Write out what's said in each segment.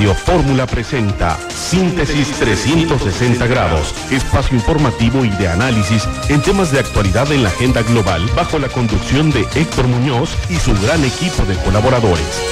Radio Fórmula presenta Síntesis 360 grados, espacio informativo y de análisis en temas de actualidad en la agenda global bajo la conducción de Héctor Muñoz y su gran equipo de colaboradores.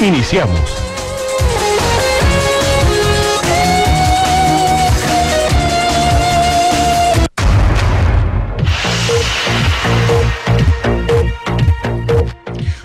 Iniciamos.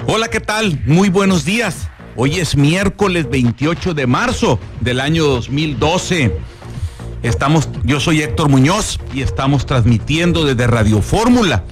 Hola, ¿qué tal? Muy buenos días. Hoy es miércoles 28 de marzo del año 2012. Estamos, yo soy Héctor Muñoz y estamos transmitiendo desde Radio Fórmula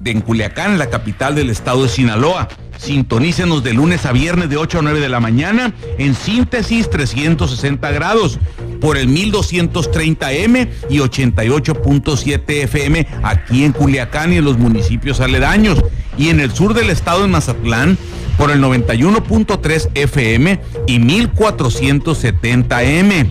de en Culiacán, la capital del estado de Sinaloa. Sintonícenos de lunes a viernes de 8 a 9 de la mañana en síntesis 360 grados por el 1230M y 88.7 FM aquí en Culiacán y en los municipios aledaños. Y en el sur del estado de Mazatlán por el 91.3 FM y 1470M.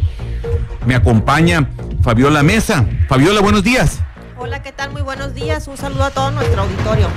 Me acompaña Fabiola Mesa. Fabiola, buenos días. Hola, ¿qué tal? Muy buenos días. Un saludo a todo nuestro auditorio.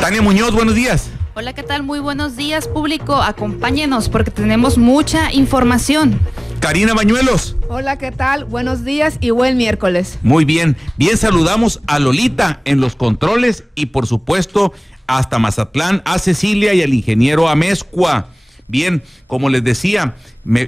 Tania Muñoz, buenos días. Hola, ¿qué tal? Muy buenos días, público. Acompáñenos porque tenemos mucha información. Karina Bañuelos. Hola, ¿qué tal? Buenos días y buen miércoles. Muy bien. Bien, saludamos a Lolita en los controles y por supuesto hasta Mazatlán, a Cecilia y al ingeniero Amezcua. Bien, como les decía,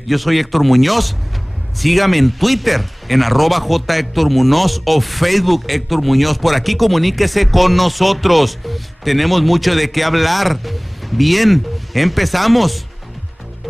yo soy Héctor Muñoz. Sígame en Twitter, en arroba J Héctor Muñoz o Facebook Héctor Muñoz. Por aquí comuníquese con nosotros. Tenemos mucho de qué hablar. Bien, empezamos.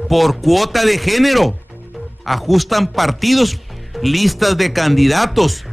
Por cuota de género. Ajustan partidos, listas de candidatos.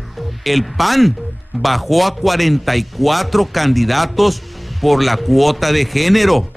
El PAN bajó a 44 candidatos por la cuota de género.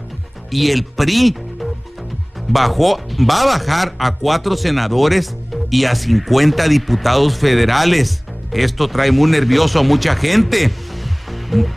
Y el PRI bajó, va a bajar a cuatro senadores y a 50 diputados federales. Esto trae muy nervioso a mucha gente.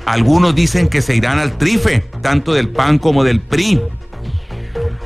Algunos dicen que se irán al trife, tanto del PAN como del PRI.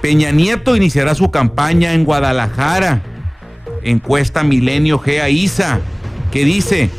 Peña Nieto iniciará su campaña en Guadalajara. Encuesta Milenio G ISA, que dice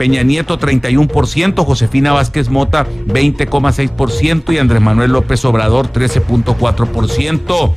Peña Nieto 31%, Josefina Vázquez Mota 20,6% y Andrés Manuel López Obrador 13.4%.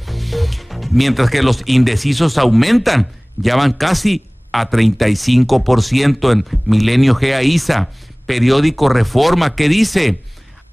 Mientras que los indecisos aumentan, ya van casi a 35% en Milenio GA Periódico Reforma, que dice,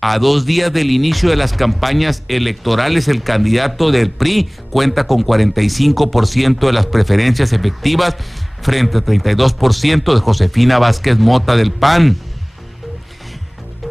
a dos días del inicio de las campañas electorales, el candidato del PRI cuenta con 45% de las preferencias efectivas frente al 32% de Josefina Vázquez Mota del PAN.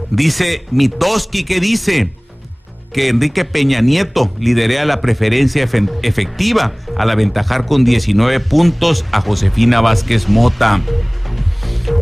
Dice Mitoski que dice que Enrique Peña Nieto lidera la preferencia efectiva al aventajar con 19 puntos a Josefina Vázquez Mota.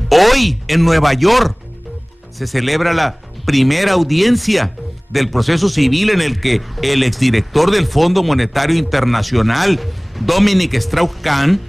Hoy en Nueva York se celebra la primera audiencia del proceso civil en el que el exdirector del Fondo Monetario Internacional, Dominic Strauss-Kahn,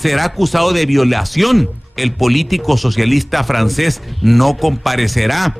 será acusado de violación. El político socialista francés no comparecerá.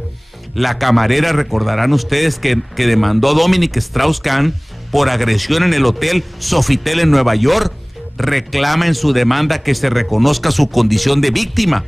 La camarera, recordarán ustedes que, demandó a Dominic Strauss-Kahn por agresión en el hotel Sofitel en Nueva York, reclama en su demanda que se reconozca su condición de víctima.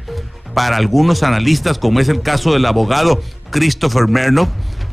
Para algunos analistas, como es el caso del abogado Christopher Mernoff,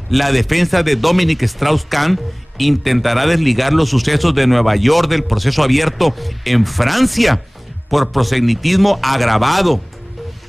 la defensa de Dominic Strauss-Kahn intentará desligar los sucesos de Nueva York del proceso abierto en Francia por prosenitismo agravado.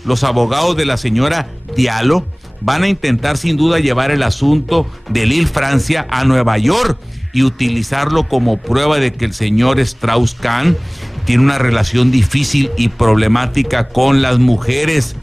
Los abogados de la señora Diallo van a intentar sin duda llevar el asunto de Lille Francia a Nueva York y utilizarlo como prueba de que el señor Strauss-Kahn tiene una relación difícil y problemática con las mujeres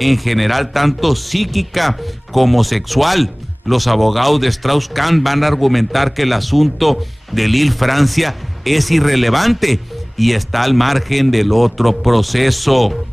en general, tanto psíquica como sexual los abogados de Strauss-Kahn van a argumentar que el asunto de Lille, Francia, es irrelevante y está al margen del otro proceso.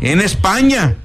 En España,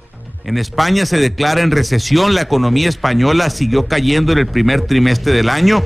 en España se declara en recesión, la economía española siguió cayendo en el primer trimestre del año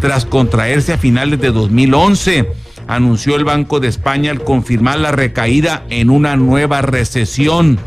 tras contraerse a finales de 2011. Anunció el Banco de España al confirmar la recaída en una nueva recesión,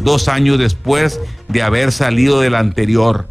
dos años después de haber salido de la anterior.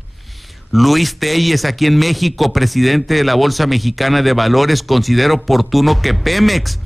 Luis Telles, aquí en México, presidente de la Bolsa Mexicana de Valores, considera oportuno que Pemex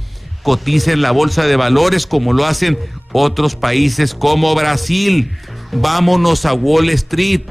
cotice en la Bolsa de Valores como lo hacen otros países como Brasil. Vámonos a Wall Street.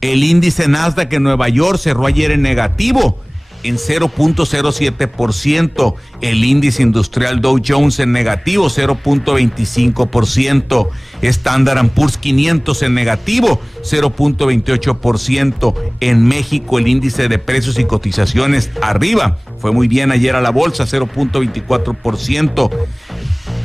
El índice Nasdaq en Nueva York cerró ayer en negativo en 0.07%, el índice industrial Dow Jones en negativo 0.25%, Standard Poor's 500 en negativo 0.28%, en México el índice de precios y cotizaciones arriba, fue muy bien ayer a la bolsa 0.24%,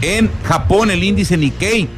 en Japón el índice Nikkei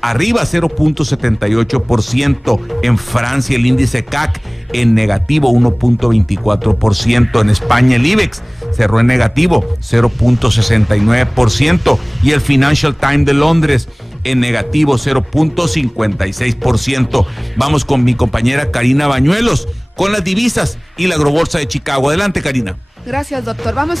arriba 0.78%. En Francia el índice CAC en negativo 1.24%. En España el IBEX cerró en negativo 0.69%. Y el Financial Times de Londres en negativo 0.56%. Vamos con mi compañera Karina Bañuelos con las divisas y la agrobolsa de Chicago. Adelante, Karina. Gracias, doctor. Vamos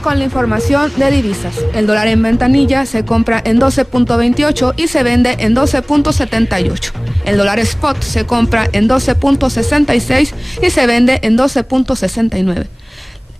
con la información de divisas. El dólar en ventanilla se compra en 12.28 y se vende en 12.78. El dólar spot se compra en 12.66 y se vende en 12.69.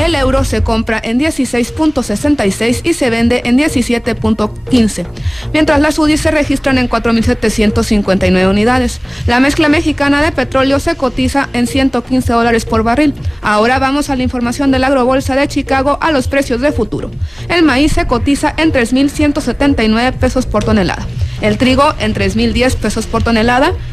El euro se compra en 16.66 y se vende en 17.15, mientras las UDI se registran en 4.759 unidades. La mezcla mexicana de petróleo se cotiza en 115 dólares por barril. Ahora vamos a la información de la agrobolsa de Chicago a los precios de futuro. El maíz se cotiza en 3.179 pesos por tonelada. El trigo en 3.010 pesos por tonelada.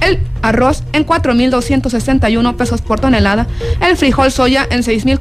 El arroz en 4.261 pesos por tonelada. El frijol soya en 6.000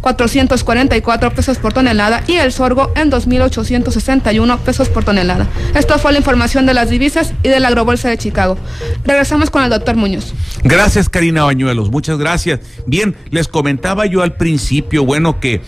444 pesos por tonelada y el sorgo en 2.861 pesos por tonelada. Esto fue la información de las divisas y de la agrobolsa de Chicago. Regresamos con el doctor Muñoz. Gracias, Karina Bañuelos. Muchas gracias. Bien, les comentaba yo al principio, bueno, que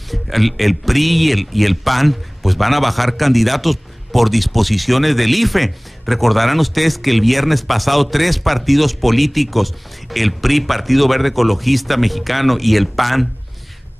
el, PRI y el, y el PAN pues van a bajar candidatos por disposiciones del IFE. Recordarán ustedes que el viernes pasado tres partidos políticos, el PRI, Partido Verde Ecologista Mexicano y el PAN,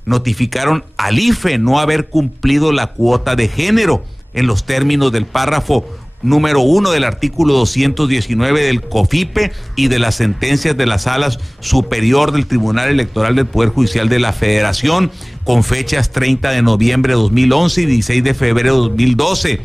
notificaron al IFE no haber cumplido la cuota de género en los términos del párrafo número uno del artículo 219 del COFIPE y de las sentencias de la Sala Superior del Tribunal Electoral del Poder Judicial de la Federación con fechas 30 de noviembre de 2011 y 16 de febrero de 2012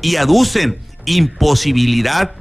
y aducen imposibilidad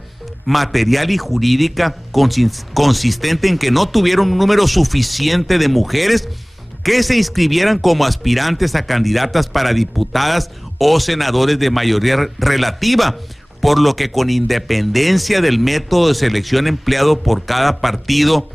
material y jurídica consistente en que no tuvieron un número suficiente de mujeres que se inscribieran como aspirantes a candidatas para diputadas o senadores de mayoría relativa, por lo que con independencia del método de selección empleado por cada partido,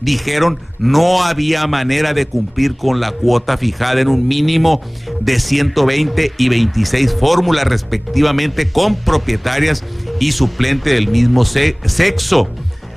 dijeron no había manera de cumplir con la cuota fijada en un mínimo de 120 y 26 fórmulas respectivamente con propietarias y suplente del mismo sexo.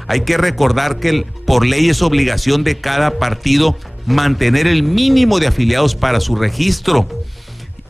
Hay que recordar que por ley es obligación de cada partido mantener el mínimo de afiliados para su registro.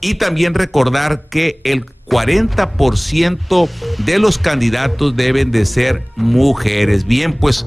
Y también recordar que el 40% de los candidatos deben de ser mujeres. Bien, pues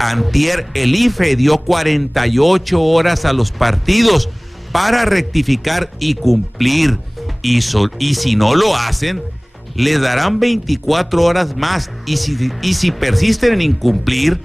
Antier el IFE dio 48 horas a los partidos para rectificar y cumplir. Y, y si no lo hacen, les darán 24 horas más. Y si, y si persisten en incumplir,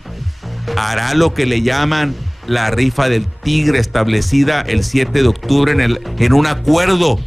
hará lo que le llaman la rifa del tigre establecida el 7 de octubre en, el, en un acuerdo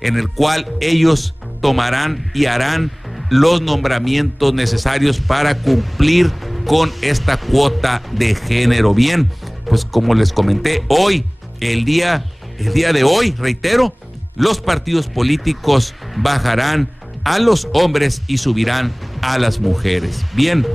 en el cual ellos tomarán y harán los nombramientos necesarios para cumplir con esta cuota de género. Bien, pues como les comenté, hoy, el día, el día de hoy, reitero, los partidos políticos bajarán a los hombres y subirán a las mujeres. Bien,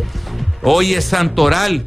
hoy es Santoral,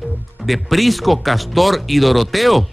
Prisco, Castor y Doroteo.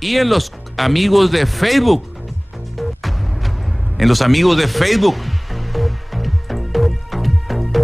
Y en los amigos de Facebook. En los amigos de Facebook.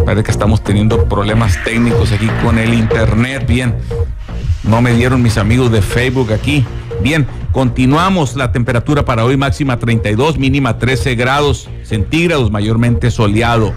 Parece que estamos teniendo problemas técnicos aquí con el internet. Bien, no me dieron mis amigos de Facebook aquí. Bien, continuamos. La temperatura para hoy máxima 32, mínima 13 grados centígrados, mayormente soleado.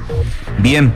Bien,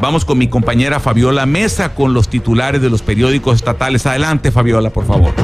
Vamos con mi compañera Fabiola Mesa con los titulares de los periódicos estatales. Adelante, Fabiola, por favor.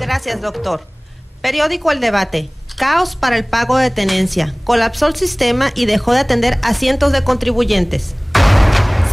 Gracias, doctor. Periódico El Debate. Caos para el pago de tenencia. Colapsó el sistema y dejó de atender a cientos de contribuyentes.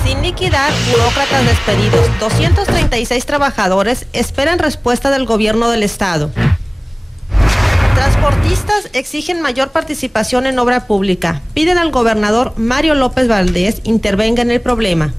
Sin liquidar, burócratas despedidos. 236 trabajadores esperan respuesta del gobierno del estado. Transportistas exigen mayor participación en obra pública. Piden al gobernador Mario López Valdés intervenga en el problema.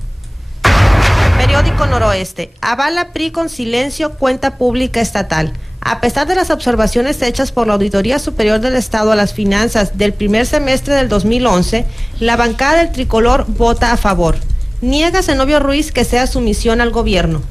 Periódico Noroeste. Avala PRI con silencio cuenta pública estatal. A pesar de las observaciones hechas por la Auditoría Superior del Estado a las finanzas del primer semestre del 2011, la bancada del tricolor vota a favor. Niega Zenobio Ruiz que sea sumisión al gobierno.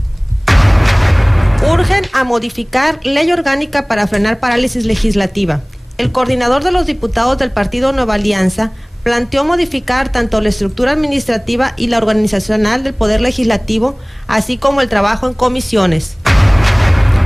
Urgen a modificar ley orgánica para frenar parálisis legislativa. El coordinador de los diputados del Partido Nueva Alianza planteó modificar tanto la estructura administrativa y la organizacional del Poder Legislativo, así como el trabajo en comisiones.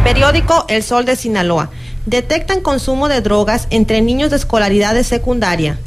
Periódico El Sol de Sinaloa. Detectan consumo de drogas entre niños de escolaridad de secundaria.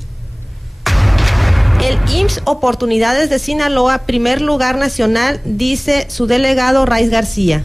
El IMSS Oportunidades de Sinaloa, primer lugar nacional, dice su delegado Raiz García.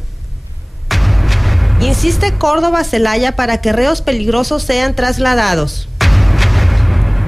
Insiste Córdoba Celaya para que reos peligrosos sean trasladados.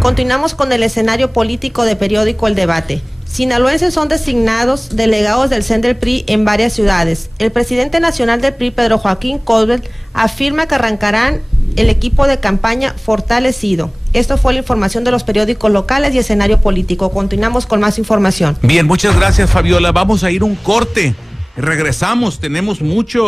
Continuamos con el escenario político de periódico El Debate. Sinaloenses son designados delegados del CEN del PRI en varias ciudades. El presidente nacional del PRI, Pedro Joaquín Colbert, afirma que arrancarán el equipo de campaña fortalecido. Esto fue la información de los periódicos locales y escenario político. Continuamos con más información. Bien, muchas gracias Fabiola. Vamos a ir un corte. Regresamos, tenemos mucha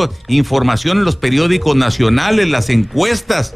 información en los periódicos nacionales, las encuestas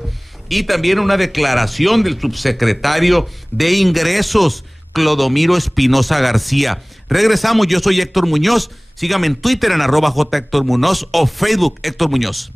y también una declaración del subsecretario de Ingresos, Clodomiro Espinosa García. Regresamos, yo soy Héctor Muñoz. Sígame en Twitter en arroba J Héctor Muñoz o Facebook Héctor Muñoz.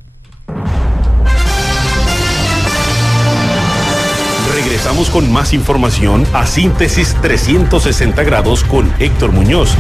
Regresamos con más información a Síntesis 360 grados con Héctor Muñoz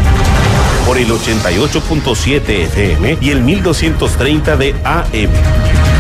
por el 88.7 FM y el 1230 de AM.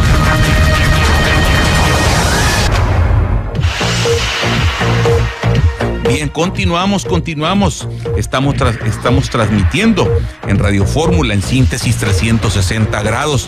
Bien, continuamos, continuamos. Estamos, estamos transmitiendo en Radio Fórmula en síntesis 360 grados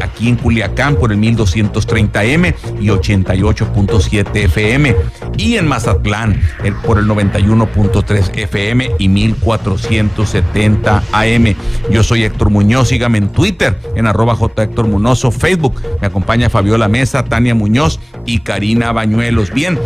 aquí en Culiacán por el 1230M y 88.7 FM y en Mazatlán por el 91.3 FM y 1470 AM. Yo soy Héctor Muñoz, sígame en Twitter en arroba J Héctor Munoz Facebook. Me acompaña Fabiola Mesa, Tania Muñoz y Karina Bañuelos. Bien,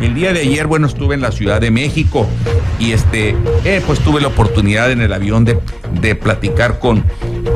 el día de ayer, bueno, estuve en la Ciudad de México y este, eh, pues tuve la oportunidad en el avión de, de platicar con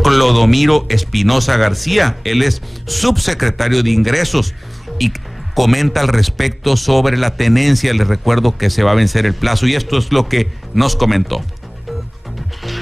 Clodomiro Espinosa García. Él es subsecretario de Ingresos y comenta al respecto sobre la tenencia. Les recuerdo que se va a vencer el plazo y esto es lo que nos comentó.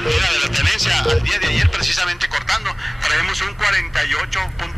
Mira, de la tenencia al día de ayer precisamente cortando, traemos un 48.9,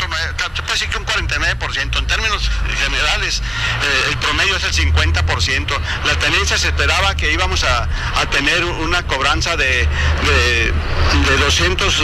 se puede decir que un 49%. En términos generales, eh, el promedio es el 50%. La tenencia se esperaba que íbamos a, a tener una cobranza de, de, de 200,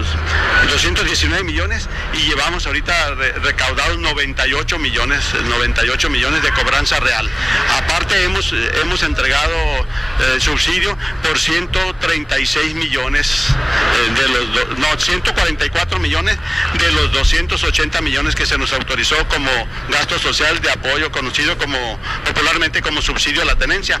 219 millones y llevamos ahorita re, recaudados 98 millones, 98 millones de cobranza real. Aparte hemos, hemos entregado eh, subsidio por 136 millones eh, de los, no, 144 millones de los 280 millones que se nos autorizó como gasto social de apoyo, conocido como popularmente como subsidio a la tenencia.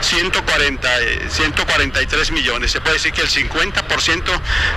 140, 143 millones. Se puede decir que el 50%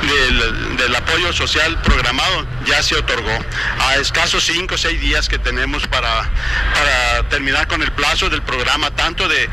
del, del apoyo social programado ya se otorgó. A escasos 5 o 6 días que tenemos para, para terminar con el plazo del programa, tanto de eh,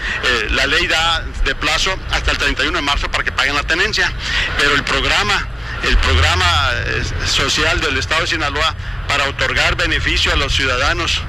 la ley da de plazo hasta el 31 de marzo para que paguen la tenencia, pero el programa el programa eh, social del Estado de Sinaloa para otorgar beneficio a los ciudadanos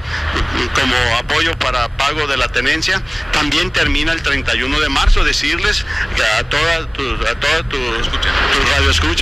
como apoyo para pago de la tenencia, también termina el 31 de marzo. Decirles a toda tu, a toda tu, tu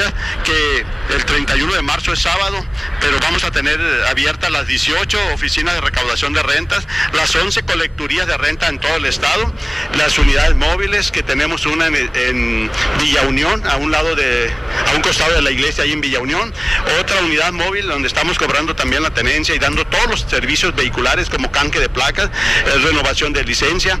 que el 31 de marzo es sábado, pero vamos a tener abiertas las 18 oficinas de recaudación de rentas, las 11 colecturías de renta en todo el estado, las unidades móviles que tenemos una en, en Villa Unión, a un lado de, a un costado de la iglesia ahí en Villa Unión, otra unidad móvil donde estamos cobrando también la tenencia y dando todos los servicios vehiculares como canque de placas, eh, renovación de licencia,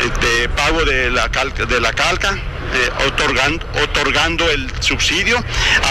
eh, de pago de la calca, de la calca eh, otorgando, otorgando el subsidio,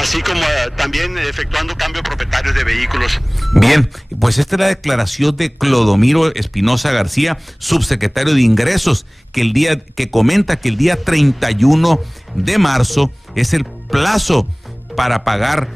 así como también efectuando cambio propietarios de vehículos. Bien, pues esta es la declaración de Clodomiro Espinosa García, subsecretario de Ingresos, que el día que comenta que el día 31 de marzo es el plazo para pagar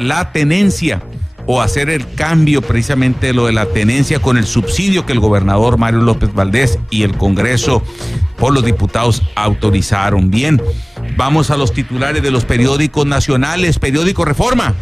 la tenencia o hacer el cambio precisamente de lo de la tenencia con el subsidio que el gobernador Mario López Valdés y el Congreso por los diputados autorizaron. Bien, Vamos a los titulares de los periódicos nacionales. Periódico Reforma.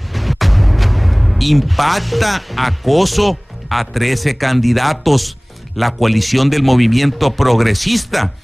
Impacta acoso a 13 candidatos. La coalición del movimiento progresista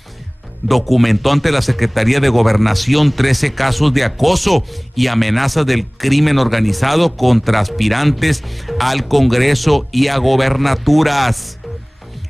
documentó ante la Secretaría de Gobernación 13 casos de acoso y amenazas del crimen organizado contra aspirantes al Congreso y a gobernaturas.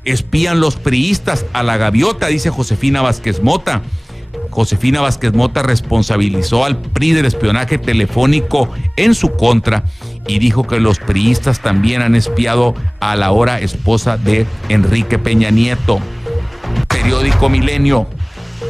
Espían los priistas a la gaviota, dice Josefina Vázquez Mota. Josefina Vázquez Mota responsabilizó al PRI del espionaje telefónico en su contra y dijo que los priistas también han espiado a la ahora esposa de Enrique Peña Nieto. Periódico Milenio.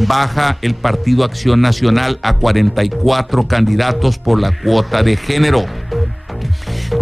Baja el Partido Acción Nacional a 44 candidatos por la cuota de género.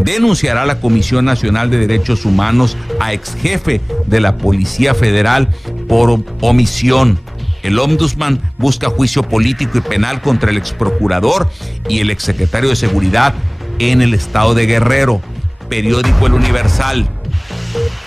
Denunciará la Comisión Nacional de Derechos Humanos a ex jefe de la Policía Federal por omisión. El ombudsman busca juicio político y penal contra el exprocurador y el exsecretario de Seguridad en el estado de Guerrero. Periódico El Universal.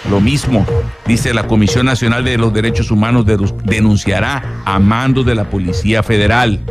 Lo mismo, dice la Comisión Nacional de los Derechos Humanos denunciará a mandos de la Policía Federal.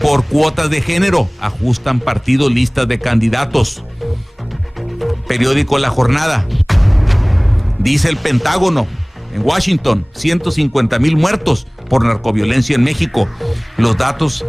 Por cuotas de género, ajustan partidos listas de candidatos. Periódico La Jornada. Dice el Pentágono, en Washington, 150 mil muertos por narcoviolencia en México. Los datos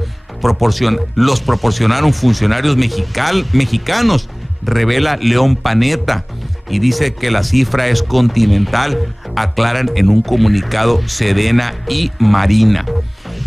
los proporcionaron funcionarios mexicanos, revela León Paneta, y dice que la cifra es continental, aclaran en un comunicado Sedena y Marina.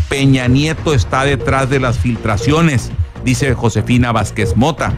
Peña Nieto está detrás de las filtraciones, dice Josefina Vázquez Mota.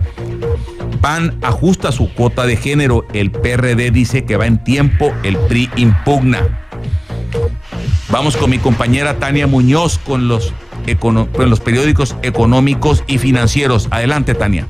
PAN ajusta su cuota de género, el PRD dice que va en tiempo, el PRI impugna. Vamos con mi compañera Tania Muñoz con los, con los periódicos económicos y financieros. Adelante, Tania.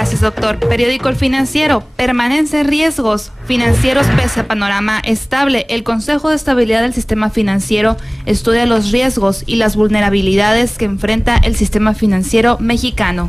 Gracias, doctor. Periódico El Financiero. Permanecen riesgos financieros pese a panorama estable. El Consejo de Estabilidad del Sistema Financiero estudia los riesgos y las vulnerabilidades que enfrenta el sistema financiero mexicano.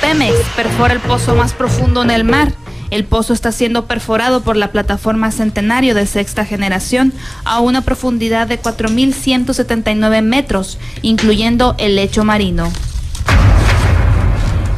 Pemex perfora el pozo más profundo en el mar. El pozo está siendo perforado por la plataforma Centenario de sexta generación a una profundidad de 4.179 metros, incluyendo el lecho marino.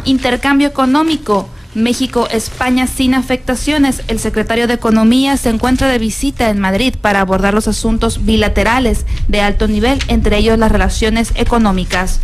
Intercambio económico. México-España sin afectaciones. El secretario de Economía se encuentra de visita en Madrid para abordar los asuntos bilaterales de alto nivel, entre ellos las relaciones económicas.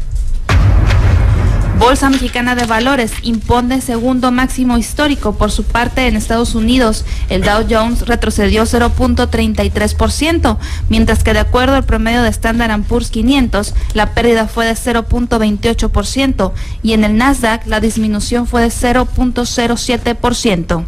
Bolsa Mexicana de Valores impone segundo máximo histórico. Por su parte, en Estados Unidos, el Dow Jones retrocedió 0.33%, mientras que de acuerdo al promedio de Standard Poor's 500, la pérdida fue de 0.28% y en el Nasdaq la disminución fue de 0.07%.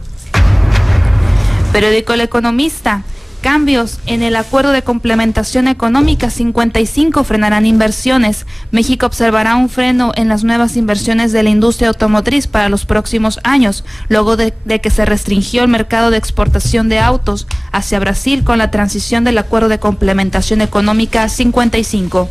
Periódico El Economista. Cambios en el acuerdo de complementación económica 55 frenarán inversiones. México observará un freno en las nuevas inversiones de la industria automotriz para los próximos años, luego de, de, que se restringió el mercado de exportación de autos hacia Brasil con la transición del acuerdo de complementación económica 55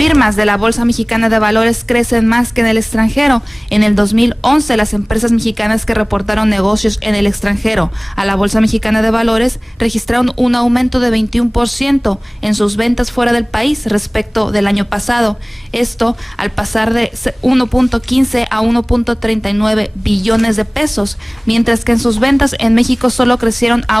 firmas de la Bolsa Mexicana de Valores crecen más que en el extranjero. En el 2011, las empresas mexicanas que reportaron negocios en el extranjero a la Bolsa Mexicana de Valores registraron un aumento de 21% en sus ventas fuera del país respecto del año pasado. Esto al pasar de 1.15 a 1.39 billones de pesos, mientras que en sus ventas en México solo crecieron a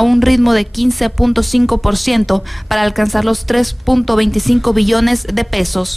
un ritmo de 15.5% para alcanzar los 3.25 billones de pesos.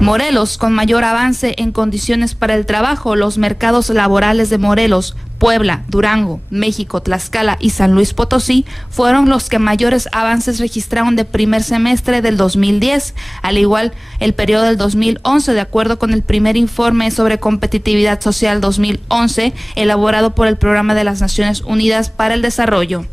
Morelos, con mayor avance en condiciones para el trabajo, los mercados laborales de Morelos, Puebla, Durango, México, Tlaxcala y San Luis Potosí fueron los que mayores avances registraron de primer semestre del 2010, al igual el periodo del 2011, de acuerdo con el primer informe sobre competitividad social 2011, elaborado por el Programa de las Naciones Unidas para el Desarrollo.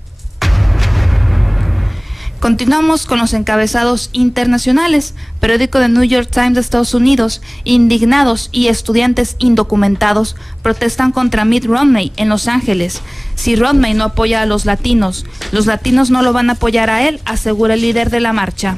Continuamos con los encabezados internacionales. Periódico de New York Times de Estados Unidos. Indignados y estudiantes indocumentados protestan contra Mitt Romney en Los Ángeles. Si Romney no apoya a los latinos, los latinos no lo van a apoyar a él, asegura el líder de la marcha.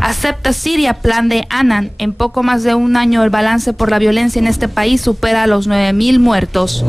Acepta Siria plan de Annan. En poco más de un año el balance por la violencia en este país supera a los 9.000 muertos.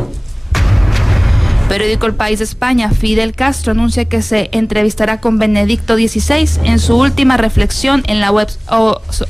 Periódico El País de España, Fidel Castro anuncia que se entrevistará con Benedicto XVI en su última reflexión en la web,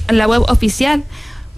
en la web oficial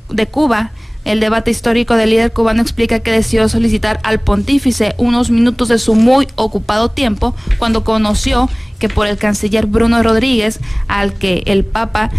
de Cuba. El debate histórico del líder cubano explica que decidió solicitar al pontífice unos minutos de su muy ocupado tiempo cuando conoció que por el canciller Bruno Rodríguez, al que el Papa,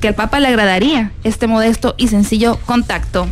que el Papa le agradaría este modesto y sencillo contacto.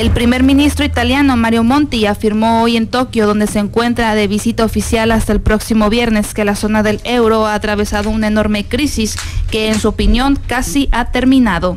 El primer ministro italiano Mario Monti afirmó hoy en Tokio, donde se encuentra de visita oficial hasta el próximo viernes, que la zona del euro ha atravesado una enorme crisis que en su opinión casi ha terminado.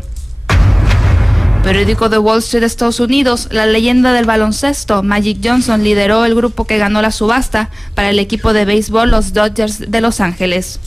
Periódico de Wall Street de Estados Unidos, la leyenda del baloncesto, Magic Johnson, lideró el grupo que ganó la subasta para el equipo de béisbol, los Dodgers de Los Ángeles.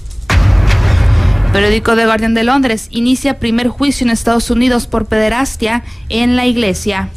Periódico The Guardian de Londres inicia primer juicio en Estados Unidos por pederastia en la iglesia.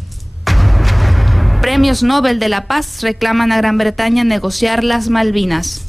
Premios Nobel de la Paz reclaman a Gran Bretaña negociar las Malvinas.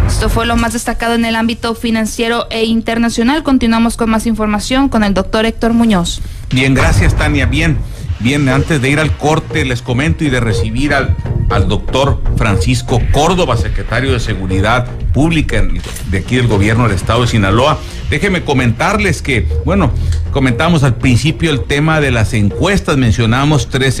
Esto fue lo más destacado en el ámbito financiero e internacional. Continuamos con más información con el doctor Héctor Muñoz. Bien, gracias Tania. Bien, bien, antes de ir al corte les comento y de recibir al, al doctor Francisco Córdoba, secretario de Seguridad Pública de aquí del gobierno del estado de Sinaloa. Déjenme comentarles que, bueno, comentamos al principio el tema de las encuestas, mencionamos tres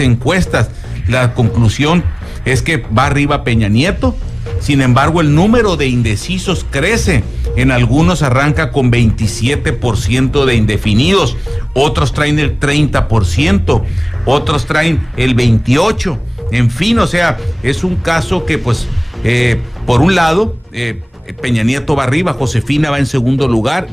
encuestas. La conclusión es que va arriba Peña Nieto, sin embargo, el número de indecisos crece. En algunos arranca con 27% de indefinidos, otros traen el 30%, otros traen el 28%. En fin, o sea, es un caso que pues, eh, por un lado, eh, Peña Nieto va arriba, Josefina va en segundo lugar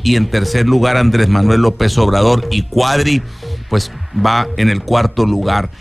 y en tercer lugar Andrés Manuel López Obrador y Cuadri pues va en el cuarto lugar.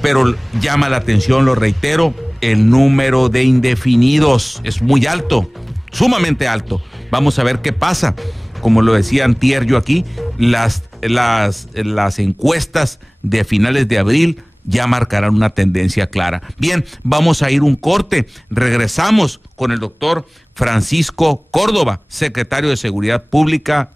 Pero llama la atención, lo reitero, el número de indefinidos es muy alto, sumamente alto. Vamos a ver qué pasa. Como lo decía Antier yo aquí, las, las, las encuestas de finales de abril ya marcarán una tendencia clara. Bien, vamos a ir un corte. Regresamos con el doctor Francisco Córdoba, secretario de Seguridad Pública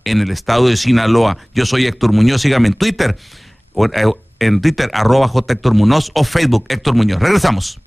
en el estado de Sinaloa. Yo soy Héctor Muñoz, sígame en Twitter, eh, en Twitter, arroba J. Héctor Muñoz o Facebook Héctor Muñoz. Regresamos.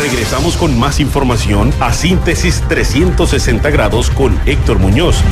Regresamos con más información a Síntesis 360 grados con Héctor Muñoz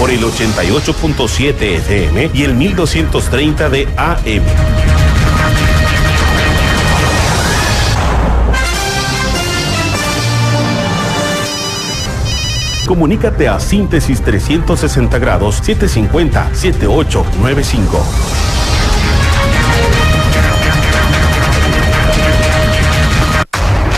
por el 88.7 FM y el 1230 de AM. Comunícate a Síntesis 360 grados 750 7895.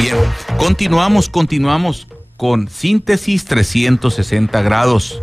Bien, continuamos, continuamos con síntesis 360 grados.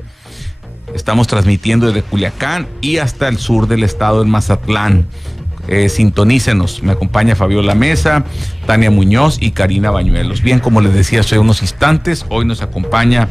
Estamos transmitiendo desde Culiacán y hasta el sur del estado en Mazatlán. Eh, sintonícenos. Me acompaña Fabiola Mesa, Tania Muñoz y Karina Bañuelos. Bien, como les decía hace unos instantes, hoy nos acompaña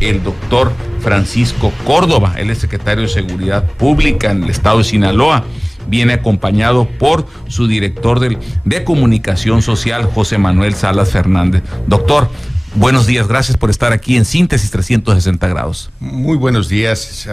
el doctor Francisco Córdoba. Él es secretario de Seguridad Pública en el estado de Sinaloa. Viene acompañado por su director de, de comunicación social, José Manuel Salas Fernández. Doctor, Buenos días, gracias por estar aquí en Síntesis 360 grados. Muy buenos días,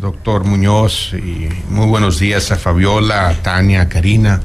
doctor Muñoz, y muy buenos días a Fabiola, a Tania, a Karina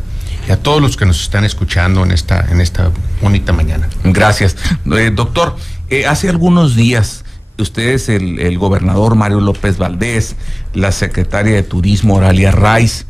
y a todos los que nos están escuchando en esta, en esta bonita mañana. Gracias. Eh, doctor, eh, hace algunos días ustedes, el, el gobernador Mario López Valdés, la secretaria de Turismo Oralia Rice,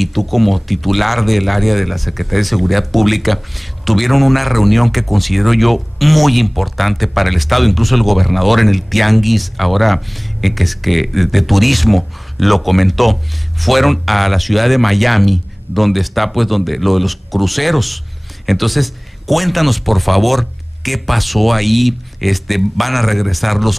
y tú como titular del área de la Secretaría de Seguridad Pública tuvieron una reunión que considero yo muy importante para el Estado, incluso el gobernador en el Tianguis, ahora eh, que es que de, turismo lo comentó, fueron a la ciudad de Miami, donde está pues donde lo de los cruceros. Entonces, cuéntanos por favor qué pasó ahí, este, van a regresar los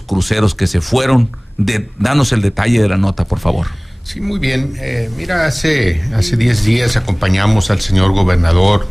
cruceros que se fueron, de, danos el detalle de la nota, por favor. Sí, muy bien. Eh, mira, hace hace 10 días acompañamos al señor gobernador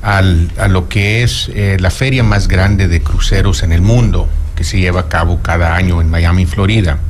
al, a lo que es eh, la feria más grande de cruceros en el mundo, que se lleva a cabo cada año en Miami, Florida.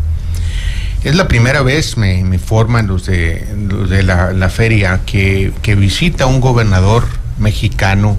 Es la primera vez, me, me informan los de, de la, feria, que, que, visita un gobernador mexicano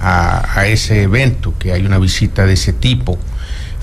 a ese evento, que hay una visita de ese tipo.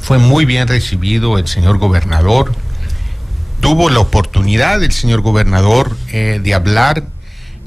Fue muy bien recibido el señor gobernador tuvo la oportunidad el señor gobernador eh, de hablar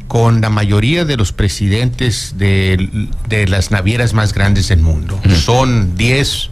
con la mayoría de los presidentes de, de las navieras más grandes del mundo. Son 10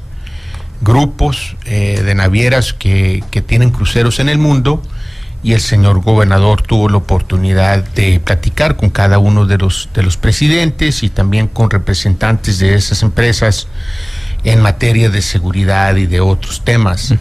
grupos eh, de navieras que, que tienen cruceros en el mundo y el señor gobernador tuvo la oportunidad de platicar con cada uno de los, de los presidentes y también con representantes de esas empresas en materia de seguridad y de otros temas.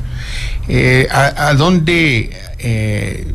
Eh, a, a, dónde, eh,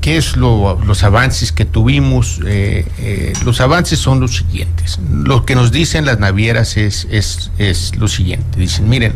qué es lo, los avances que tuvimos? Eh, los avances son los siguientes. Lo que nos dicen las navieras es, es, es lo siguiente. Dicen, miren,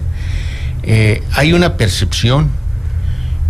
hay una percepción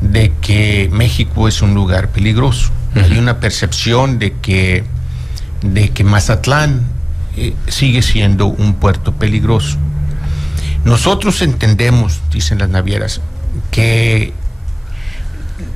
de que México es un lugar peligroso. Uh -huh. Hay una percepción de que, de que Mazatlán sigue siendo un puerto peligroso. Nosotros entendemos, dicen las navieras, que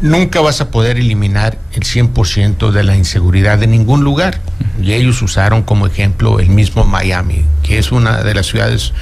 nunca vas a poder eliminar el 100% de la inseguridad de ningún lugar. Y ellos usaron como ejemplo el mismo Miami, que es una de las ciudades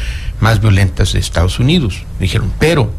más violentas de Estados Unidos. Dijeron, pero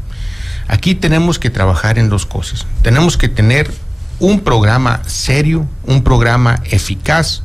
aquí tenemos que trabajar en dos cosas. Tenemos que tener un programa serio, un programa eficaz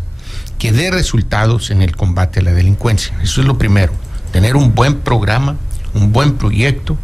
que dé resultados en el combate a la delincuencia. Eso es lo primero. Tener un buen programa, un buen proyecto,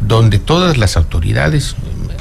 donde todas las autoridades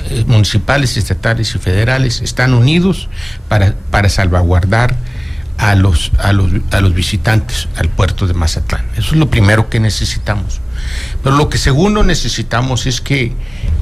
eh, municipales, estatales y federales están unidos para, para salvaguardar a los, a, los, a los visitantes al puerto de Mazatlán. Eso es lo primero que necesitamos. Pero lo que segundo necesitamos es que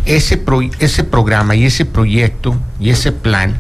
ese, pro, ese programa y ese proyecto y ese plan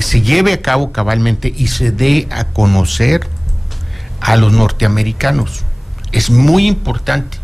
se lleve a cabo cabalmente y se dé a conocer a los norteamericanos. Es muy importante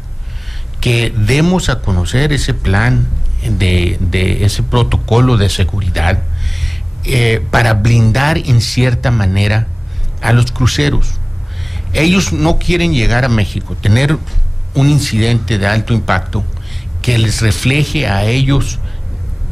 que demos a conocer ese plan de, ese protocolo de seguridad eh, para blindar en cierta manera a los cruceros. Ellos no quieren llegar a México, tener un incidente de alto impacto que les refleje a ellos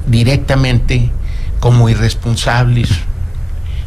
directamente como irresponsables.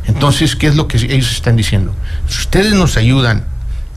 Entonces, ¿qué es lo que ellos están diciendo? Si ustedes nos ayudan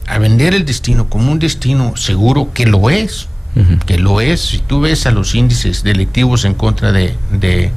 a vender el destino como un destino seguro, que lo es, uh -huh. que lo es, si tú ves a los índices delictivos en contra de, de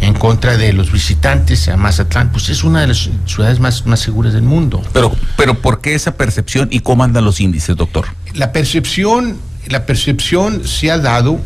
en contra de los visitantes a Mazatlán, pues es una de las ciudades más, más seguras del mundo. Pero, pero ¿por qué esa percepción y cómo andan los índices, doctor? La percepción, la percepción se ha dado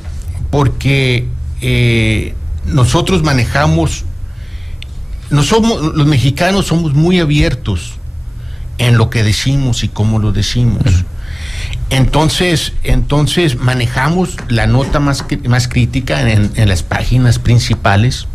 porque eh, nosotros manejamos, no somos, los mexicanos somos muy abiertos en lo que decimos y cómo lo decimos. Uh -huh. Entonces, entonces manejamos la nota más, más crítica en, en las páginas principales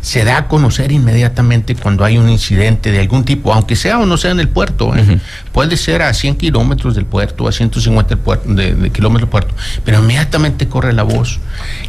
se da a conocer inmediatamente cuando hay un incidente de algún tipo, aunque sea o no sea en el puerto. ¿eh? Uh -huh. Puede ser a 100 kilómetros del puerto, a 150 del puerto, de, de kilómetros del puerto, pero inmediatamente corre la voz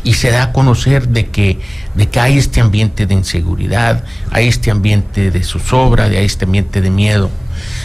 y se da a conocer de que, de que hay este ambiente de inseguridad, hay este ambiente de zozobra, de este ambiente de miedo.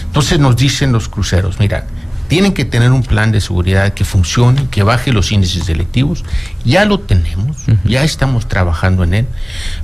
Entonces nos dicen los cruceros, mira, tienen que tener un plan de seguridad que funcione, que baje los índices delictivos. Ya lo tenemos, uh -huh. ya estamos trabajando en él.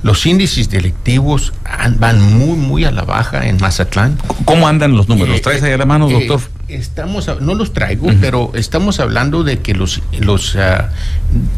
Los índices delictivos van muy, muy a la baja en Mazatlán. ¿Cómo andan los números? ¿Los traes ahí a la mano, doctor? Eh, estamos, no los traigo, uh -huh. pero estamos hablando de que los, los uh,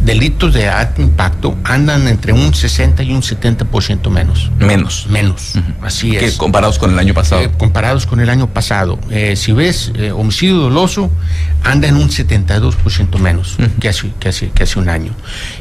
delitos de alto impacto andan entre un 60 y un 70% menos. Menos. Menos, uh -huh. así es. comparados con el año pasado. Eh, comparados con el año pasado. Eh, si ves, eh, homicidio doloso anda en un 72% menos uh -huh. que, hace, que, hace, que hace un año.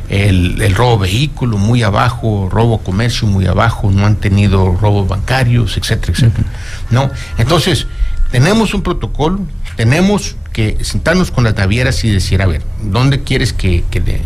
El, el, robo vehículo muy abajo, robo comercio muy abajo, no han tenido robos bancarios, etcétera, etcétera. ¿No? Entonces, tenemos un protocolo, tenemos que sentarnos con las navieras y decir, a ver, ¿dónde quieres que, que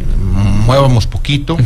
muevamos poquito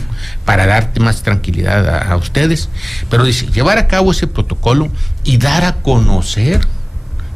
para darte más tranquilidad a, a, ustedes? Pero dice, llevar a cabo ese protocolo y dar a conocer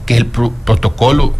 que el pro protocolo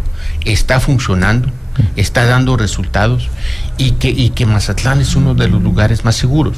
está funcionando, está dando resultados y que, y que Mazatlán es uno de los lugares más seguros.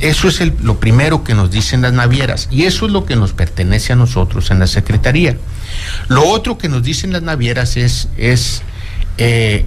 Eso es el, lo primero que nos dicen las navieras y eso es lo que nos pertenece a nosotros en la Secretaría. Lo otro que nos dicen las navieras es, es eh,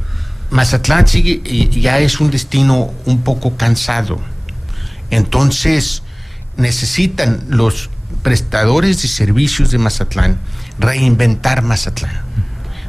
Mazatlán sigue, ya es un destino un poco cansado. Entonces necesitan los prestadores de servicios de Mazatlán reinventar Mazatlán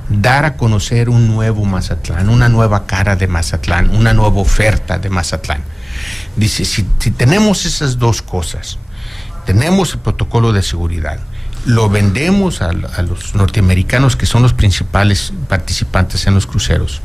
dar a conocer un nuevo Mazatlán, una nueva cara de Mazatlán, una nueva oferta de Mazatlán. Dice, si, si tenemos esas dos cosas, tenemos el protocolo de seguridad, lo vendemos a, los norteamericanos que son los principales participantes en los cruceros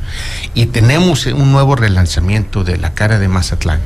y tenemos un nuevo relanzamiento de la cara de Mazatlán.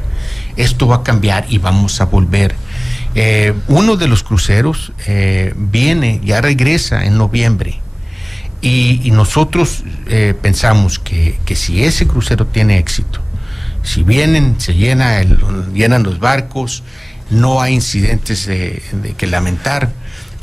Esto va a cambiar y vamos a volver. Eh, uno de los cruceros eh, viene, ya regresa en noviembre y, nosotros eh, pensamos que, que, si ese crucero tiene éxito, si vienen, se llena llenan los barcos, no hay incidentes de, de que lamentar,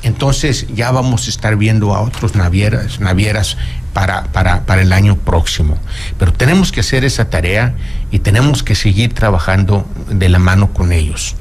entonces ya vamos a estar viendo a otros navieras, navieras para, para, para, el año próximo. Pero tenemos que hacer esa tarea y tenemos que seguir trabajando de la mano con ellos.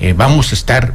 Eh, vamos a estar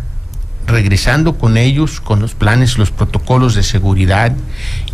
regresando con ellos, con los planes, los protocolos de seguridad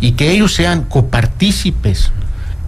y que ellos sean copartícipes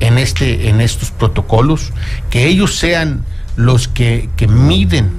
en, este, en estos protocolos, que ellos sean los que, que miden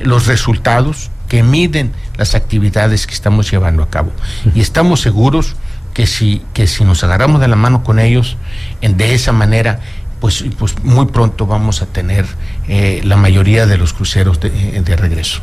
los resultados que miden las actividades que estamos llevando a cabo. Y estamos seguros que si, que si nos agarramos de la mano con ellos en, de esa manera, pues, pues muy pronto vamos a tener eh, la mayoría de los cruceros de, regreso.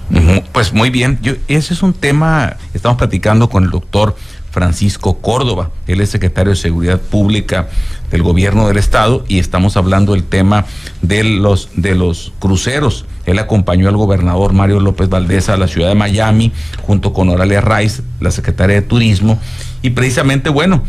Pues muy bien, Yo, ese es un tema, estamos platicando con el doctor Francisco Córdoba, él es secretario de Seguridad Pública del Gobierno del Estado y estamos hablando del tema de los de los cruceros. Él acompañó al gobernador Mario López Valdés a la ciudad de Miami junto con Oralia Rice, la secretaria de Turismo, y precisamente, bueno,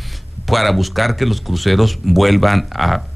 para buscar que los cruceros vuelvan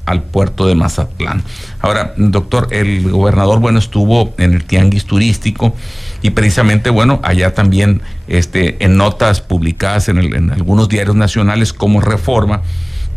al puerto de Mazatlán. Ahora, doctor, el gobernador, bueno, estuvo en el tianguis turístico y precisamente, bueno, allá también, este, en notas publicadas en, el, en algunos diarios nacionales como Reforma,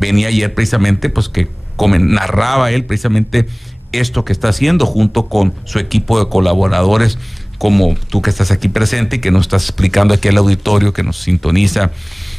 venía ayer precisamente, pues que como narraba él precisamente esto que está haciendo junto con su equipo de colaboradores como tú que estás aquí presente y que nos estás explicando aquí al auditorio que nos sintoniza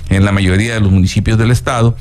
en la mayoría de los municipios del estado,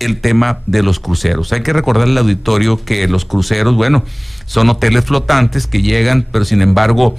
el tema de los cruceros. Hay que recordar al auditorio que los cruceros, bueno, son hoteles flotantes que llegan, pero sin embargo,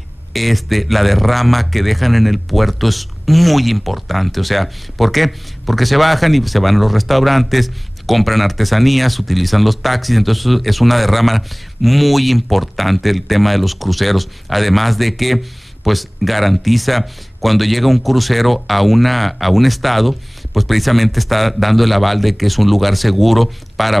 este, la derrama que dejan en el puerto es muy importante. O sea, ¿por qué? Porque se bajan y se van a los restaurantes, compran artesanías, utilizan los taxis, entonces es una derrama muy importante el tema de los cruceros, además de que pues garantiza cuando llega un crucero a una a un estado, pues precisamente está dando el aval de que es un lugar seguro para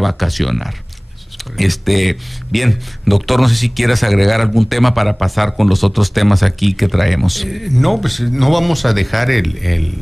vacacionar. Este, bien, doctor, no sé si quieras agregar algún tema para pasar con los otros temas aquí que traemos. Eh, no, pues no vamos a dejar el, el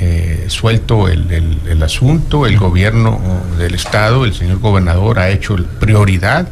eh, suelto el, asunto. El gobierno del estado, el señor gobernador, ha hecho prioridad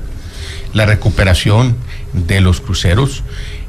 la recuperación de los cruceros.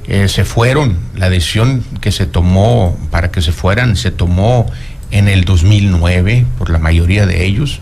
Eh, se fueron, la decisión que se tomó para que se fueran se tomó en el 2009 por la mayoría de ellos.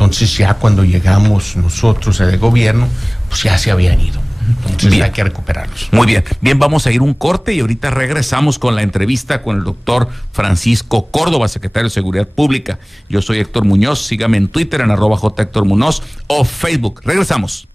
Entonces ya cuando llegamos nosotros al gobierno, pues ya se habían ido. Entonces bien. hay que recuperarlos. Muy bien. Bien, vamos a ir un corte y ahorita regresamos con la entrevista con el doctor Francisco Córdoba, secretario de Seguridad Pública. Yo soy Héctor Muñoz. Sígame en Twitter en arroba J Héctor Muñoz o Facebook. Regresamos.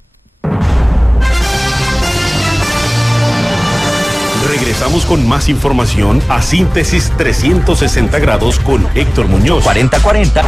Regresamos con más información a Síntesis 360 grados con Héctor Muñoz. 4040.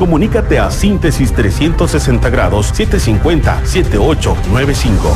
Comunícate a Síntesis 360 grados 750-7895.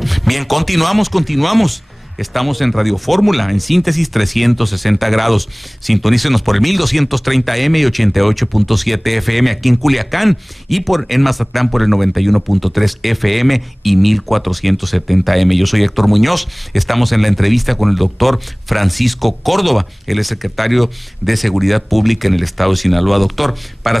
Bien, continuamos, continuamos. Estamos en Radio Fórmula, en síntesis 360 grados. Sintonícenos por el 1230M y 88.7 FM aquí en Culiacán y por en Mazatlán por el 91.3 FM y 1470M. Yo soy Héctor Muñoz. Estamos en la entrevista con el doctor Francisco Córdoba. Él es secretario de Seguridad Pública en el estado de Sinaloa. Doctor, para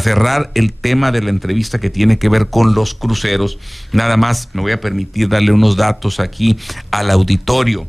cerrar el tema de la entrevista que tiene que ver con los cruceros, nada más me voy a permitir darle unos datos aquí al auditorio.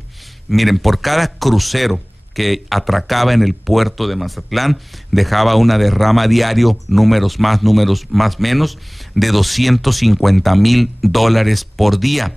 Miren, por cada crucero que atracaba en el puerto de Mazatlán, dejaba una derrama diario, números más, números más menos, de 250 mil dólares por día.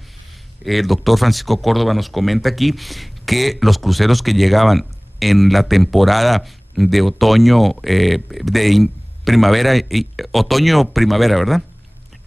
El doctor Francisco Córdoba nos comenta aquí que los cruceros que llegaban en la temporada de otoño, eh, de primavera, otoño-primavera, ¿verdad?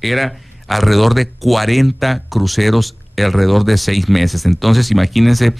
Era alrededor de 40 cruceros alrededor de seis meses. Entonces, imagínense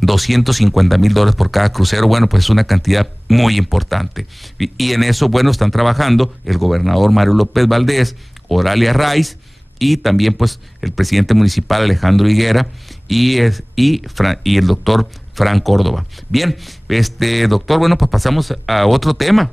250 mil dólares por cada crucero. Bueno, pues es una cantidad muy importante. Y, y en eso, bueno, están trabajando el gobernador Mario López Valdés, Oralia Rice y también pues el presidente municipal Alejandro Higuera y, es, y, Fran- y el doctor Fran Córdoba. Bien, este doctor, bueno, pues pasamos a otro tema.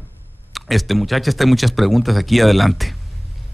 Este muchachas, hay muchas preguntas aquí adelante.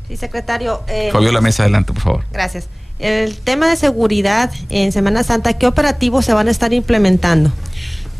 Sí, secretario. eh, Fabiola Mesa, adelante, por favor. Gracias. El tema de seguridad en Semana Santa, ¿qué operativos se van a estar implementando?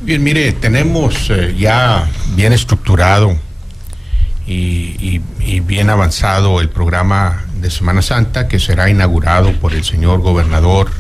Bien, mire, tenemos eh, ya bien estructurado y, bien avanzado el programa de Semana Santa que será inaugurado por el señor gobernador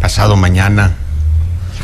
pasado mañana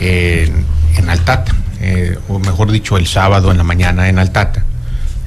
en, en Altata, eh, o mejor dicho, el sábado en la mañana en Altata.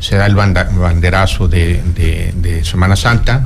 Será el banda- banderazo de, Semana Santa.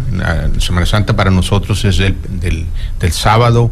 Semana Santa para nosotros es del, del- sábado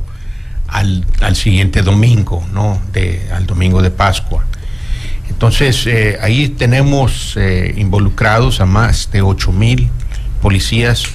al, al siguiente domingo, ¿no? Al domingo de Pascua. Entonces, eh, ahí tenemos eh, involucrados a más de 8 mil policías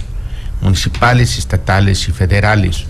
municipales, estatales y federales.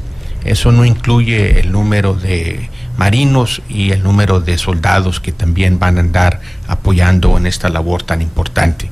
Eso no incluye el número de marinos y el número de soldados que también van a andar apoyando en esta labor tan importante.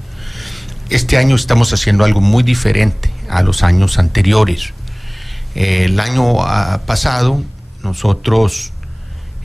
Este año estamos haciendo algo muy diferente a los años anteriores. El año ah, pasado nosotros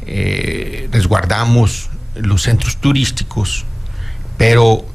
eh, resguardamos los centros turísticos, pero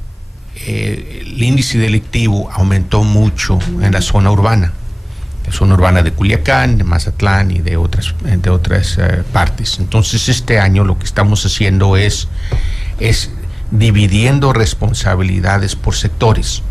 eh, el índice delictivo aumentó mucho en la zona urbana, zona urbana de Culiacán, de Mazatlán y de otras, de otras eh, partes. Entonces este año lo que estamos haciendo es, es dividiendo responsabilidades por sectores.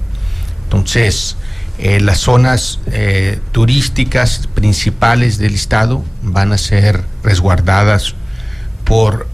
Entonces, eh, las zonas eh, turísticas principales del estado van a ser resguardadas por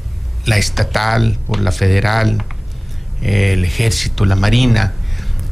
la estatal, por la federal, el ejército, la marina,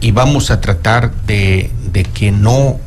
y vamos a tratar de, de que no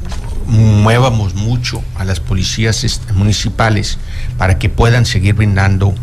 muevamos mucho a las policías est- municipales para que puedan seguir brindando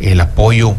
el apoyo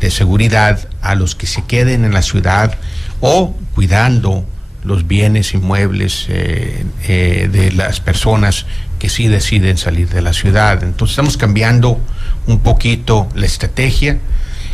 de seguridad a los que se queden en la ciudad o cuidando los bienes inmuebles eh, eh, de las personas que sí deciden salir de la ciudad. Entonces estamos cambiando un poquito la estrategia.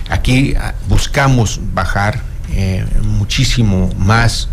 Aquí ah, buscamos bajar eh, muchísimo más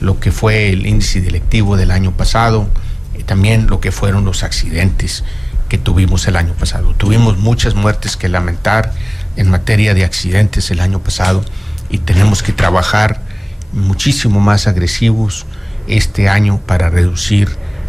lo que fue el índice delictivo del año pasado, y también lo que fueron los accidentes que tuvimos el año pasado. Tuvimos muchas muertes que lamentar en materia de accidentes el año pasado y tenemos que trabajar muchísimo más agresivos este año para reducir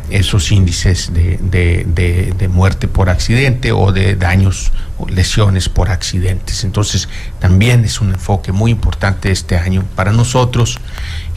esos índices de, de- de- de muerte por accidente o de daños o lesiones por accidentes. Entonces, también es un enfoque muy importante este año para nosotros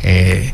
eh,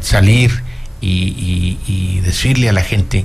salir y, decirle a la gente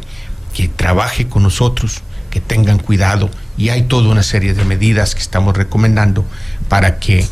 que trabaje con nosotros, que tengan cuidado y hay toda una serie de medidas que estamos recomendando para que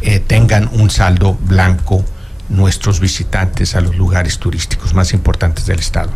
eh, tengan un saldo blanco nuestros visitantes a los lugares turísticos más importantes del estado.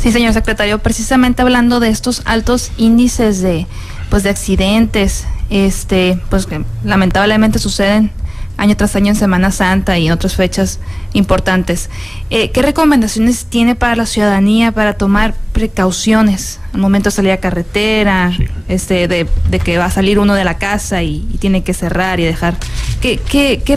Sí, señor secretario, precisamente hablando de estos altos índices de pues de accidentes, este, pues que lamentablemente suceden año tras año en Semana Santa y en otras fechas importantes. Eh, ¿Qué recomendaciones tiene para la ciudadanía para tomar precauciones al momento de salir a carretera, Sí. este, de, de que va a salir uno de la casa y, y tiene que cerrar y dejar? ¿Qué, qué, ¿Qué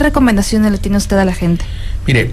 recomendaciones le tiene usted a la gente? Mire,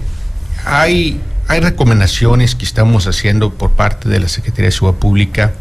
hay, hay recomendaciones que estamos haciendo por parte de la Secretaría de Seguridad Pública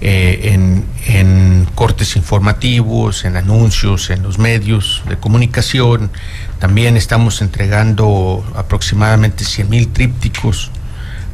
eh, en, en cortes informativos, en anuncios, en los medios de comunicación. También estamos entregando aproximadamente 100 mil trípticos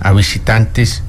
a visitantes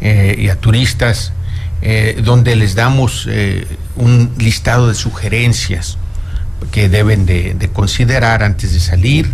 eh, y a turistas, eh, donde les damos un listado de sugerencias que deben de, de considerar antes de salir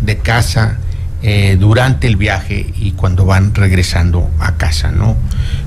de casa, eh, durante el viaje y cuando van regresando a casa, ¿no?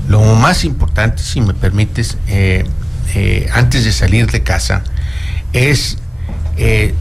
Lo más importante, si me permites, eh, eh, antes de salir de casa, es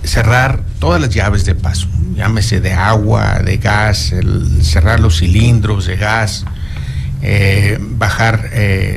cerrar todas las llaves de paso, llámese de agua, de gas, cerrar los cilindros de gas, bajar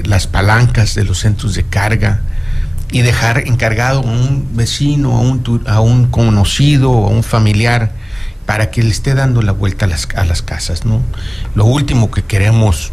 las palancas de los centros de carga y dejar encargado a un vecino, a un, a un conocido, a un familiar, para que le esté dando la vuelta a las, a las casas. ¿no? Lo último que queremos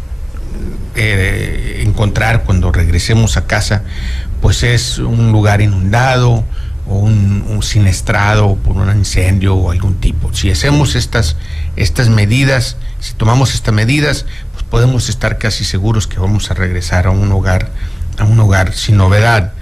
eh, encontrar cuando regresemos a casa, pues es un lugar inundado o un, siniestrado por un incendio o algún tipo. Si hacemos estas, estas medidas, si tomamos estas medidas, pues podemos estar casi seguros que vamos a regresar a un hogar, a un hogar sin novedad.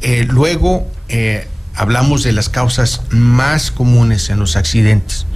Eh, luego eh, hablamos de las causas más comunes en los accidentes.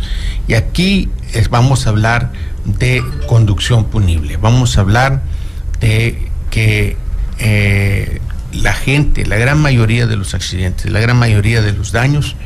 Y aquí eh, vamos a hablar de conducción punible. Vamos a hablar de que eh, la gente, la gran mayoría de los accidentes, la gran mayoría de los daños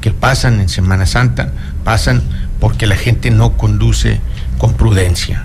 que pasan en Semana Santa, pasan porque la gente no conduce con prudencia.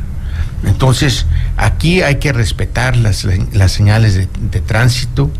Entonces, aquí hay que respetar las, las señales de, de tránsito,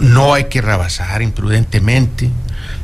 no, hay que rebasar imprudentemente,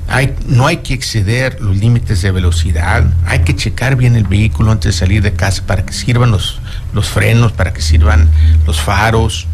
hay, no hay que exceder los límites de velocidad, hay que checar bien el vehículo antes de salir de casa para que sirvan los, los frenos, para que sirvan los faros,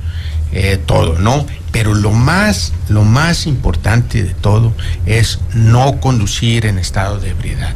eh, todo, ¿no? Pero lo más, lo más importante de todo es no conducir en estado de ebriedad.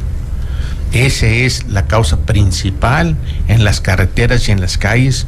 Esa es la causa principal en las carreteras y en las calles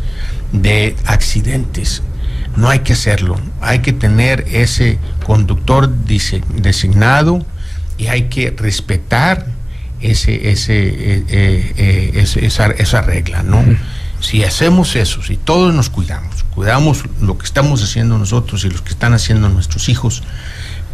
de accidentes. No hay que hacerlo, hay que tener ese conductor designado y hay que respetar ese, ese, eh, eh, ese esa, esa, regla, ¿no? Si hacemos eso, si todos nos cuidamos, cuidamos lo que estamos haciendo nosotros y los que están haciendo nuestros hijos,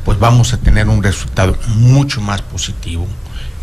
pues vamos a tener un resultado mucho más positivo.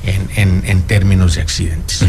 En, en, en, términos de accidentes.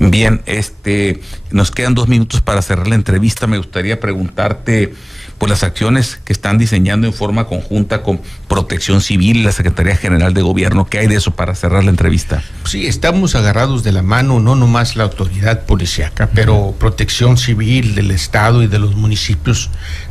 Bien, este, nos quedan dos minutos para cerrar la entrevista. Me gustaría preguntarte por las acciones que están diseñando en forma conjunta con Protección Civil y la Secretaría General de Gobierno. ¿Qué hay de eso para cerrar la entrevista? Sí, estamos agarrados de la mano, no nomás la autoridad policíaca, pero Protección Civil del Estado y de los municipios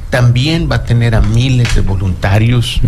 también va a tener a miles de voluntarios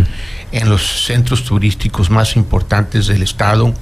en los centros turísticos más importantes del Estado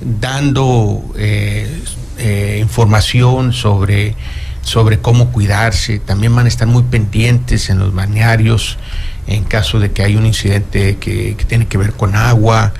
dando eh, eh, información sobre, sobre cómo cuidarse. También van a estar muy pendientes en los balnearios en caso de que hay un incidente que, que tiene que ver con agua.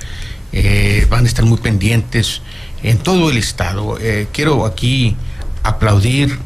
Eh, van a estar muy pendientes en todo el estado. quiero aquí aplaudir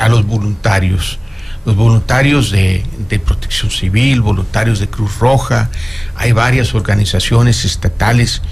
a los voluntarios los voluntarios de, de, Protección Civil, voluntarios de Cruz Roja, hay varias organizaciones estatales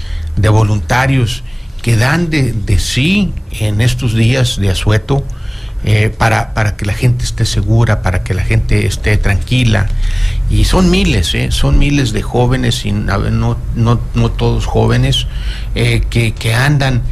de voluntarios que dan de, sí en estos días de asueto eh, para, para que la gente esté segura, para que la gente esté tranquila. Y son miles, eh, son miles de jóvenes, y no, no, no todos jóvenes, eh, que, que andan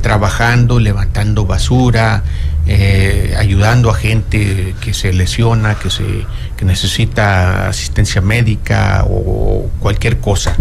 trabajando, levantando basura, eh, ayudando a gente que se lesiona, que, se, que necesita asistencia médica o cualquier cosa.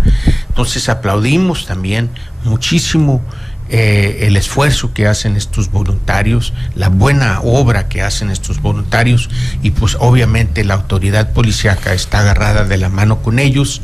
Entonces aplaudimos también muchísimo eh, el esfuerzo que hacen estos voluntarios, la buena obra que hacen estos voluntarios y pues obviamente la autoridad policíaca está agarrada de la mano con ellos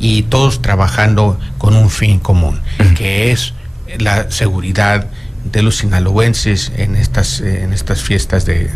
y todos trabajando con un fin común, que es la seguridad de los sinaloenses en estas, en estas fiestas de,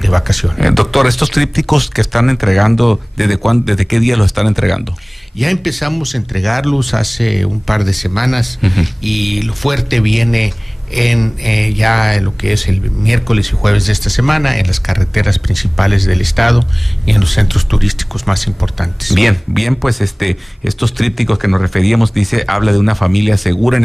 de vacaciones. Eh, doctor, estos trípticos que están entregando, ¿desde, cuándo, ¿desde qué día los están entregando? Ya empezamos a entregarlos hace un par de semanas uh -huh. y lo fuerte viene en eh, ya lo que es el miércoles y jueves de esta semana en las carreteras principales del estado y en los centros turísticos más importantes. Bien, bien, pues este estos trípticos que nos referíamos dice habla de una familia segura en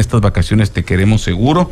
estas vacaciones te queremos seguro.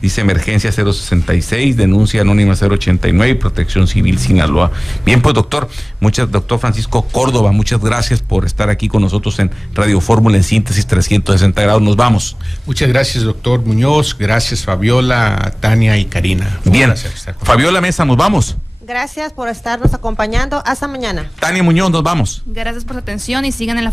Dice emergencia 066, denuncia anónima 089 y Protección Civil Sinaloa. Bien, pues doctor, muchas doctor Francisco Córdoba, muchas gracias por estar aquí con nosotros en Radio Fórmula en síntesis 360 grados. Nos vamos. Muchas gracias, doctor Muñoz. Gracias, Fabiola, Tania y Karina. Bien. Fabiola Mesa, nos vamos. Gracias por estarnos acompañando. Hasta mañana. Tania Muñoz, nos vamos. Gracias por su atención y sigan en la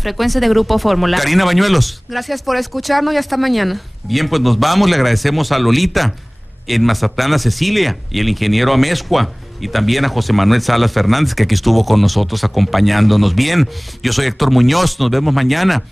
frecuencia de Grupo Fórmula. Karina Bañuelos. Gracias por escucharnos y hasta mañana. Bien, pues nos vamos. Le agradecemos a Lolita en Mazatlán, a Cecilia y el ingeniero Amezcua y también a José Manuel Salas Fernández, que aquí estuvo con nosotros acompañándonos. Bien, yo soy Héctor Muñoz. Nos vemos mañana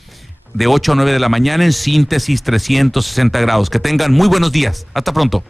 de 8 a 9 de la mañana en síntesis 360 grados. Que tengan muy buenos días. Hasta pronto.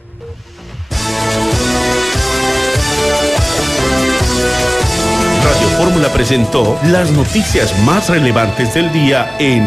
Radio Fórmula presentó las noticias más relevantes del día en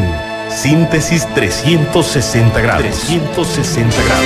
síntesis 360 grados. 360 grados.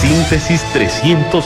Síntesis Síntesis 300